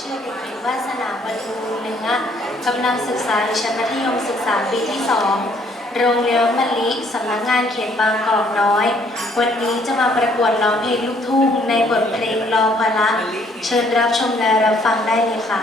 ชื่อเด็กหญิงวาสนาบรรลูเนื้อกำลังศึกษาอยู่ชั้นมัธยมศึกษาปีที่สองโรงเรียนมะลิสำนักงานเขตบางกอกน้อย วันนี้จะมาประกวดร้องเพลงลูกทุ่งในบทเพลงรอพละ เชิญรับชมและรับฟังได้เลยค่ะ